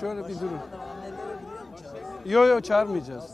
Şöyle bir durun. Yo yo çağırmayacağız.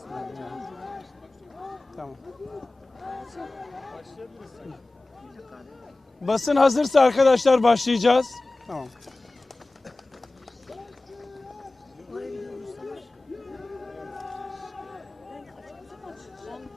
Tamam. Basın hazırsa arkadaşlar başlayacağız. Tamam.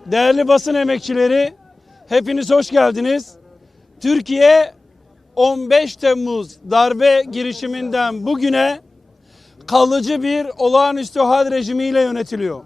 Değerli basın emekçileri, hepiniz hoş geldiniz. Türkiye 15 Temmuz darbe girişiminden bugüne kalıcı bir olağanüstü hal rejimiyle yönetiliyor.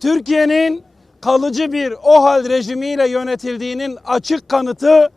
Türkiye'nin kalıcı bir o hal rejimiyle yönetildiğinin açık kanıtı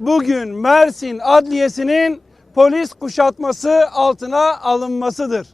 bugün Mersin Adliyesi'nin polis kuşatması altına alınmasıdır.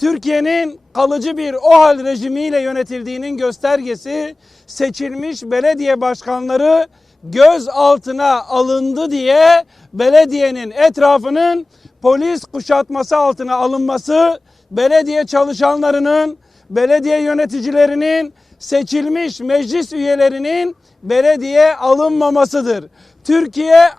Türkiye'nin kalıcı bir o hal rejimiyle yönetildiğinin göstergesi seçilmiş belediye başkanları gözaltına alındı diye belediyenin etrafının polis kuşatması altına alınması belediye çalışanlarının, belediye yöneticilerinin, seçilmiş meclis üyelerinin belediye alınmamasıdır. Türkiye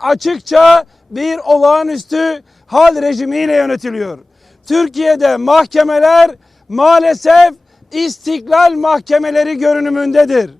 açıkça bir olağanüstü hal rejimiyle yönetiliyor. Türkiye'de mahkemeler maalesef istiklal mahkemeleri görünümündedir.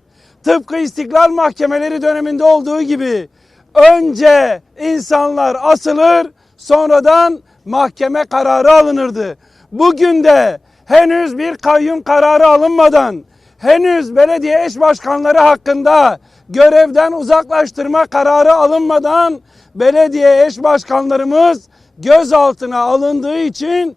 Tıpkı istiklal mahkemeleri döneminde olduğu gibi önce insanlar asılır sonradan mahkeme kararı alınırdı. Bugün de henüz bir kayyum kararı alınmadan henüz belediye eş başkanları hakkında görevden uzaklaştırma kararı alınmadan belediye eş başkanlarımız gözaltına alındığı için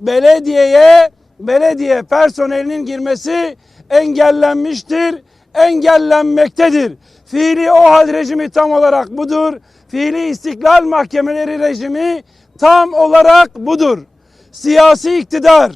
belediyeye belediye personelinin girmesi engellenmiştir, engellenmektedir. Fiili o hal rejimi tam olarak budur. Fiili istiklal mahkemeleri rejimi tam olarak budur. Siyasi iktidar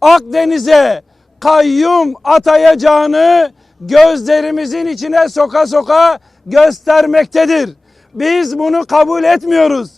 Akdeniz'e kayyum atayacağını gözlerimizin içine soka soka göstermektedir. Biz bunu kabul etmiyoruz.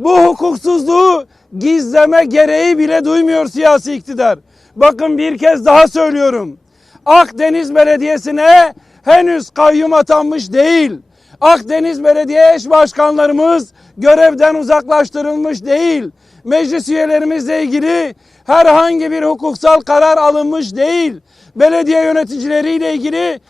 Bu hukuksuzluğu gizleme gereği bile duymuyor siyasi iktidar. Bakın bir kez daha söylüyorum. Akdeniz Belediyesi'ne henüz kayyum atanmış değil. Akdeniz Belediye eş başkanlarımız görevden uzaklaştırılmış değil. Meclis üyelerimizle ilgili herhangi bir hukuksal karar alınmış değil. Belediye yöneticileriyle ilgili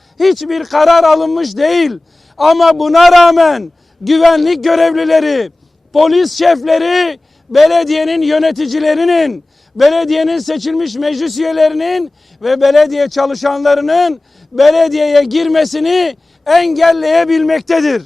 hiçbir karar alınmış değil. Ama buna rağmen güvenlik görevlileri, polis şefleri, belediyenin yöneticilerinin, belediyenin seçilmiş meclis üyelerinin ve belediye çalışanlarının belediyeye girmesini engelleyebilmektedir.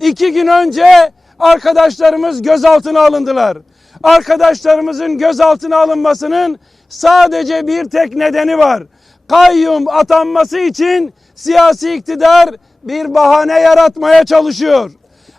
İki gün önce arkadaşlarımız gözaltına alındılar. Arkadaşlarımızın gözaltına alınmasının sadece bir tek nedeni var. Kayyum atanması için siyasi iktidar bir bahane yaratmaya çalışıyor.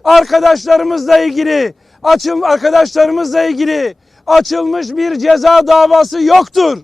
Arkadaşlarımızla ilgili açıl arkadaşlarımızla ilgili açılmış bir ceza davası yoktur.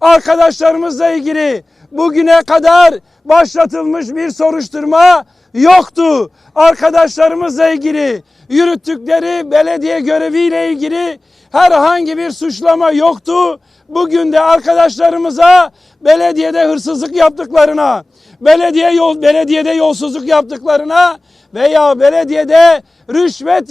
Arkadaşlarımızla ilgili bugüne kadar başlatılmış bir soruşturma yoktu. Arkadaşlarımızla ilgili yürüttükleri belediye göreviyle ilgili herhangi bir suçlama yoktu. Bugün de arkadaşlarımıza belediyede hırsızlık yaptıklarına, belediye yol, belediyede yolsuzluk yaptıklarına veya belediyede rüşvet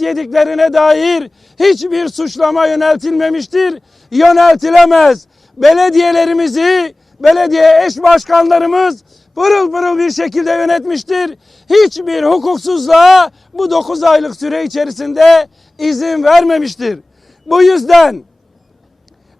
yediklerine dair hiçbir suçlama yöneltilmemiştir, yöneltilemez. Belediyelerimizi, belediye eş başkanlarımız pırıl pırıl bir şekilde yönetmiştir. Hiçbir hukuksuzluğa bu 9 aylık süre içerisinde izin vermemiştir. Bu yüzden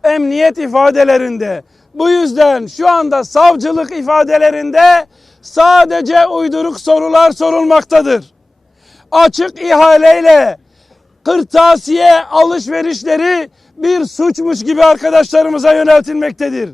emniyet ifadelerinde, bu yüzden şu anda savcılık ifadelerinde sadece uyduruk sorular sorulmaktadır. Açık ihaleyle kırtasiye alışverişleri bir suçmuş gibi arkadaşlarımıza yöneltilmektedir.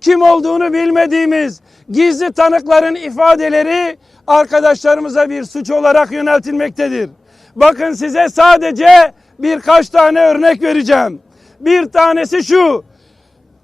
Kim olduğunu bilmediğimiz gizli tanıkların ifadeleri arkadaşlarımıza bir suç olarak yöneltilmektedir. Bakın size sadece birkaç tane örnek vereceğim. Bir tanesi şu.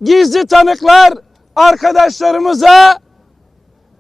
Gizli tanıklar arkadaşlarımıza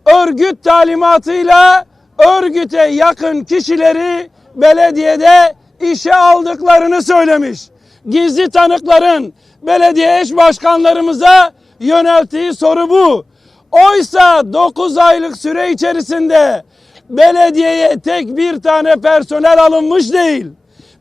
örgüt talimatıyla örgüte yakın kişileri belediyede işe aldıklarını söylemiş. Gizli tanıkların belediye eş başkanlarımıza yönelttiği soru bu. Oysa 9 aylık süre içerisinde belediyeye tek bir tane personel alınmış değil.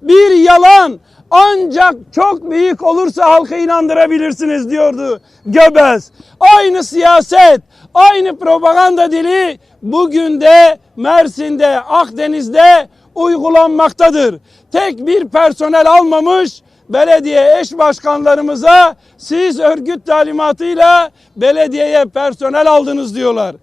Bir yalan ancak çok büyük olursa halkı inandırabilirsiniz diyordu Göbez. Aynı siyaset, aynı propaganda dili bugün de Mersin'de, Akdeniz'de uygulanmaktadır. Tek bir personel almamış belediye eş başkanlarımıza siz örgüt talimatıyla belediyeye personel aldınız diyorlar.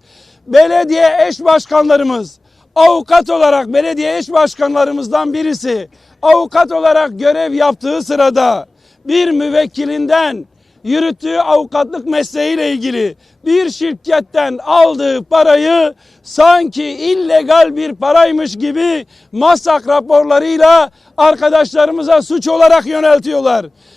Belediye eş başkanlarımız avukat olarak belediye eş başkanlarımızdan birisi avukat olarak görev yaptığı sırada bir müvekkilinden yürüttüğü avukatlık mesleğiyle ilgili bir şirketten aldığı parayı sanki illegal bir paraymış gibi masak raporlarıyla arkadaşlarımıza suç olarak yöneltiyorlar.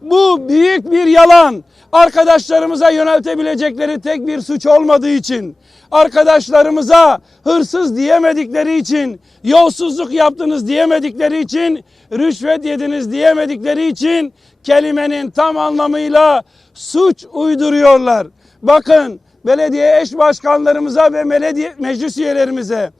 Bu büyük bir yalan. Arkadaşlarımıza yöneltebilecekleri tek bir suç olmadığı için, arkadaşlarımıza hırsız diyemedikleri için, yolsuzluk yaptınız diyemedikleri için, rüşvet yediniz diyemedikleri için kelimenin tam anlamıyla suç uyduruyorlar. Bakın belediye eş başkanlarımıza ve belediye meclis üyelerimize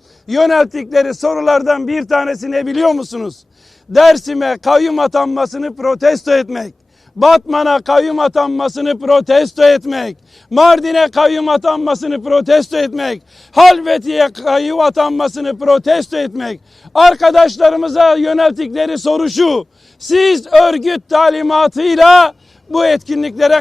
yönelttikleri sorulardan bir tanesi ne biliyor musunuz? Dersim'e kayyum atanmasını protesto etmek. Batman'a kayyum atanmasını protesto etmek, Mardin'e kayyum atanmasını protesto etmek, Halveti'ye kayyum atanmasını protesto etmek. Arkadaşlarımıza yönelttikleri soru şu, siz örgüt talimatıyla bu etkinliklere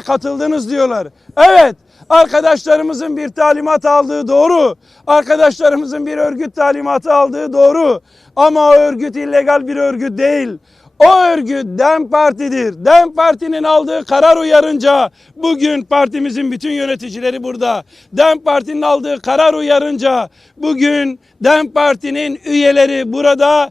katıldınız diyorlar. Evet, arkadaşlarımızın bir talimat aldığı doğru. Arkadaşlarımızın bir örgüt talimatı aldığı doğru. Ama o örgüt illegal bir örgüt değil. O örgüt DEM Parti'dir. DEM Parti'nin aldığı karar uyarınca bugün partimizin bütün yöneticileri burada. DEM Parti'nin aldığı karar uyarınca bugün DEM Parti'nin üyeleri burada.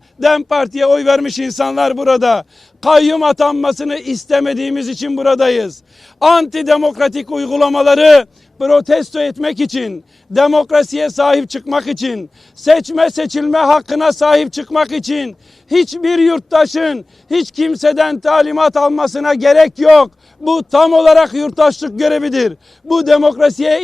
DEM Parti'ye oy vermiş insanlar burada. Kayyum atanmasını istemediğimiz için buradayız. Antidemokratik uygulamaları protesto etmek için, demokrasiye sahip çıkmak için, seçme seçilme hakkına sahip çıkmak için hiçbir yurttaşın hiç kimseden talimat almasına gerek yok. Bu tam olarak yurttaşlık görevidir. Bu demokrasiye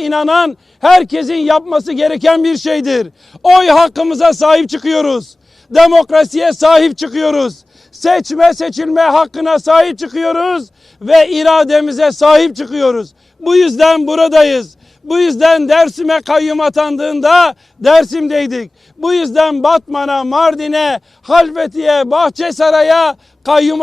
inanan herkesin yapması gereken bir şeydir. Oy hakkımıza sahip çıkıyoruz. Demokrasiye sahip çıkıyoruz. Seçme seçilme hakkına sahip çıkıyoruz ve irademize sahip çıkıyoruz. Bu yüzden buradayız. Bu yüzden Dersim'e kayyum atandığında Dersim'deydik. Bu yüzden Batman'a, Mardin'e, Halveti'ye, Bahçesaray'a kayyum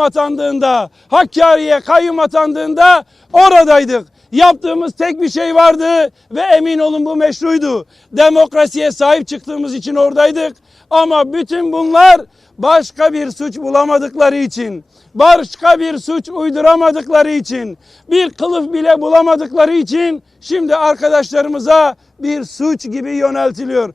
atandığında, Hakkari'ye kayyum atandığında oradaydık. Yaptığımız tek bir şey vardı ve emin olun bu meşruydu. Demokrasiye sahip çıktığımız için oradaydık. Ama bütün bunlar başka bir suç bulamadıkları için, başka bir suç uyduramadıkları için, bir kılıf bile bulamadıkları için şimdi arkadaşlarımıza bir suç gibi yöneltiliyor.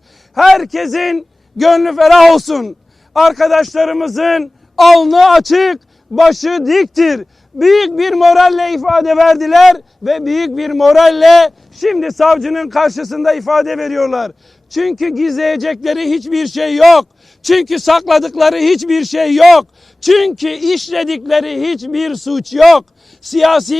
Herkesin gönlü ferah olsun. Arkadaşlarımızın alnı açık, başı diktir. Büyük bir moralle ifade verdiler ve büyük bir moralle şimdi savcının karşısında ifade veriyorlar. Çünkü gizleyecekleri hiçbir şey yok. Çünkü sakladıkları hiçbir şey yok. Çünkü işledikleri hiçbir suç yok. Siyasi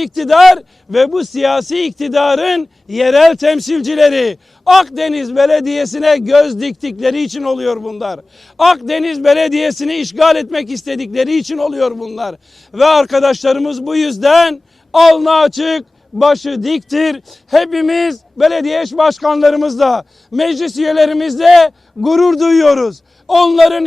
iktidar ve bu siyasi iktidarın yerel temsilcileri Akdeniz Belediyesi'ne göz diktikleri için oluyor bunlar. Akdeniz Belediyesi'ni işgal etmek istedikleri için oluyor bunlar. Ve arkadaşlarımız bu yüzden alnı açık, başı diktir. Hepimiz belediye eş başkanlarımızla, meclis üyelerimizle gurur duyuyoruz. Onların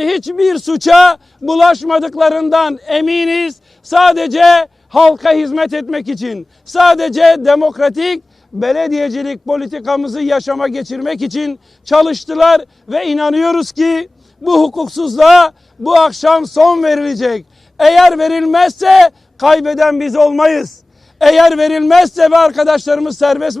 hiçbir suça bulaşmadıklarından eminiz. Sadece halka hizmet etmek için, sadece demokratik belediyecilik politikamızı yaşama geçirmek için çalıştılar ve inanıyoruz ki bu hukuksuzluğa bu akşam son verilecek. Eğer verilmezse kaybeden biz olmayız. Eğer verilmezse ve arkadaşlarımız serbest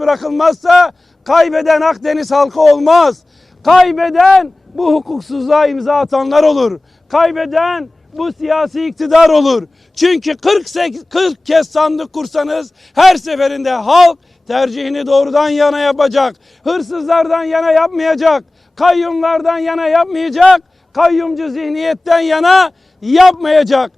bırakılmazsa kaybeden Akdeniz halkı olmaz. Kaybeden bu hukuksuzluğa imza atanlar olur. Kaybeden bu siyasi iktidar olur. Çünkü 48, 40 kez sandık kursanız her seferinde halk tercihini doğrudan yana yapacak. Hırsızlardan yana yapmayacak. Kayyumlardan yana yapmayacak. Kayyumcu zihniyetten yana yapmayacak.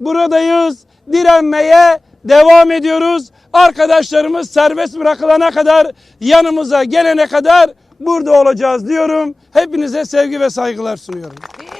Buradayız direnmeye devam ediyoruz. Arkadaşlarımız serbest bırakılana kadar yanımıza gelene kadar burada olacağız diyorum. Hepinize sevgi ve saygılar sunuyorum. Direne,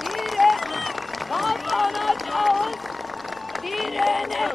direne, vatan direne.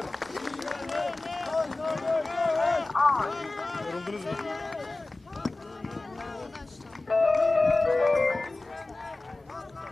Yoruldunuz mu?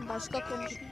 Başka konuş.